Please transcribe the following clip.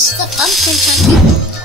It's the pumpkin.